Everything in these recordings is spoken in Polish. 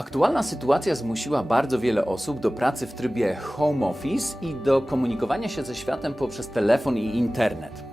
Aktualna sytuacja zmusiła bardzo wiele osób do pracy w trybie home office i do komunikowania się ze światem poprzez telefon i internet.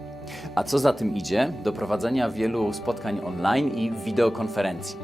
A co za tym idzie, do prowadzenia wielu spotkań online i wideokonferencji.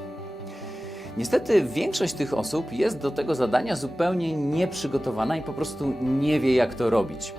Niestety większość tych osób jest do tego zadania zupełnie nieprzygotowana i po prostu nie wie, jak to robić.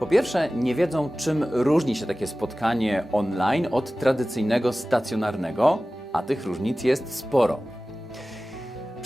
Po pierwsze, nie wiedzą, czym różni się takie spotkanie online od tradycyjnego stacjonarnego, a tych różnic jest sporo.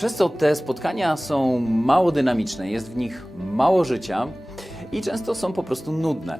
Przez co te spotkania są mało dynamiczne, jest w nich mało życia i często są po prostu nudne.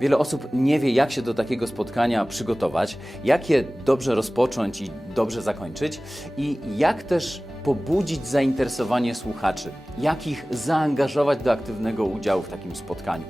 Wiele osób nie wie, jak się do takiego spotkania przygotować, jak je dobrze rozpocząć i dobrze zakończyć, i jak też pobudzić zainteresowanie słuchaczy, jak ich zaangażować do aktywnego udziału w takim spotkaniu.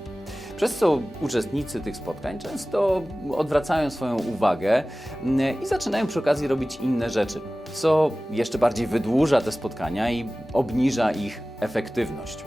Przez co uczestnicy tych spotkań często odwracają swoją uwagę mm, i zaczynają przy okazji robić inne rzeczy, co jeszcze bardziej wydłuża te spotkania i obniża ich efektywność.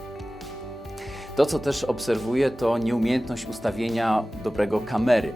To, co też obserwuję, to nieumiejętność ustawienia dobrego kamery.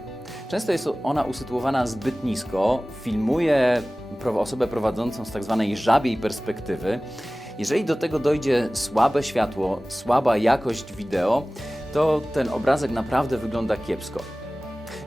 Często jest ona usytuowana zbyt nisko, filmuje osobę prowadzącą z tak zwanej żabiej perspektywy. Jeżeli do tego dojdzie słabe światło, słaba jakość wideo, to ten obrazek naprawdę wygląda kiepsko.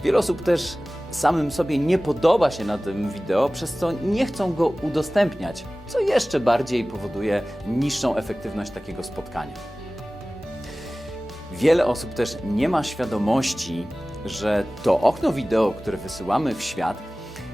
Wiele osób też samym sobie nie podoba się na tym wideo, przez co nie chcą go udostępniać, co jeszcze bardziej powoduje niższą efektywność takiego spotkania. Wiele osób też nie ma świadomości, że to okno wideo, które wysyłamy w świat,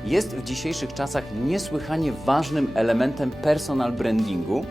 jest w dzisiejszych czasach niesłychanie ważnym elementem personal brandingu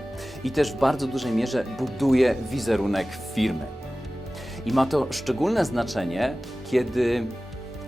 i też w bardzo dużej mierze buduje wizerunek firmy. I ma to szczególne znaczenie, kiedy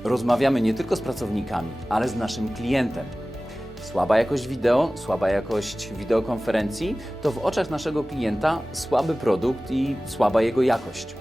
rozmawiamy nie tylko z pracownikami, ale z naszym klientem. Słaba jakość wideo, słaba jakość wideokonferencji to w oczach naszego klienta słaby produkt i słaba jego jakość.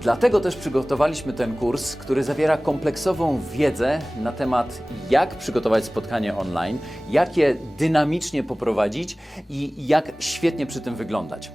Dlatego też przygotowaliśmy ten kurs, który zawiera kompleksową wiedzę na temat, jak przygotować spotkanie online, jak je dynamicznie poprowadzić i jak świetnie przy tym wyglądać.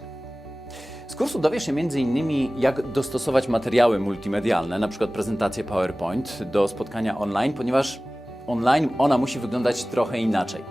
Kursu dowiesz się m.in. jak dostosować materiały multimedialne, np. prezentację PowerPoint do spotkania online, ponieważ online ona musi wyglądać trochę inaczej.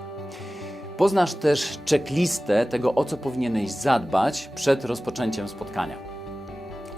Poznasz też checklistę tego, o co powinieneś zadbać przed rozpoczęciem spotkania.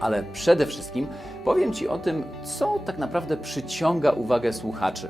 Ale przede wszystkim powiem Ci o tym, co tak naprawdę przyciąga uwagę słuchaczy.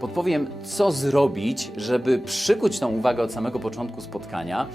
Podpowiem, co zrobić, żeby przykuć tą uwagę od samego początku spotkania,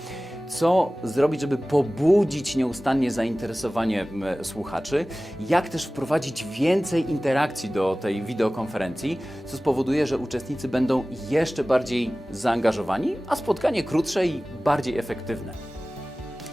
co zrobić, żeby pobudzić nieustannie zainteresowanie słuchaczy, jak też wprowadzić więcej interakcji do tej wideokonferencji, co spowoduje, że uczestnicy będą jeszcze bardziej zaangażowani, a spotkanie krótsze i bardziej efektywne.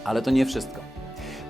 Ale to nie wszystko.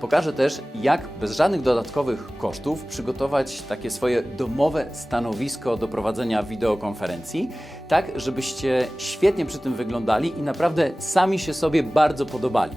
Pokażę też, jak bez żadnych dodatkowych kosztów przygotować takie swoje domowe stanowisko do prowadzenia wideokonferencji, tak żebyście świetnie przy tym wyglądali i naprawdę sami się sobie bardzo podobali.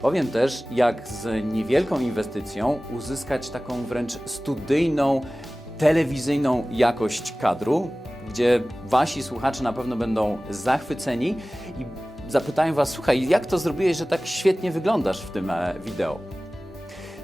Powiem też, jak z niewielką inwestycją uzyskać taką wręcz studyjną, telewizyjną jakość kadru, gdzie wasi słuchacze na pewno będą zachwyceni i zapytają was, słuchaj, jak to zrobiłeś, że tak świetnie wyglądasz w tym e, wideo?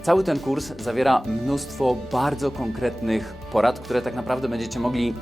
Cały ten kurs zawiera mnóstwo bardzo konkretnych porad, które tak naprawdę będziecie mogli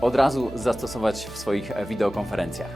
od razu zastosować w swoich e, wideokonferencjach.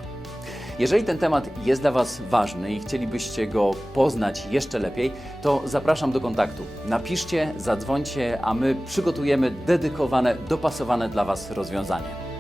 Jeżeli ten temat jest dla Was ważny i chcielibyście go poznać jeszcze lepiej, to zapraszam do kontaktu. Napiszcie, zadzwońcie, a my przygotujemy dedykowane, dopasowane dla Was rozwiązanie.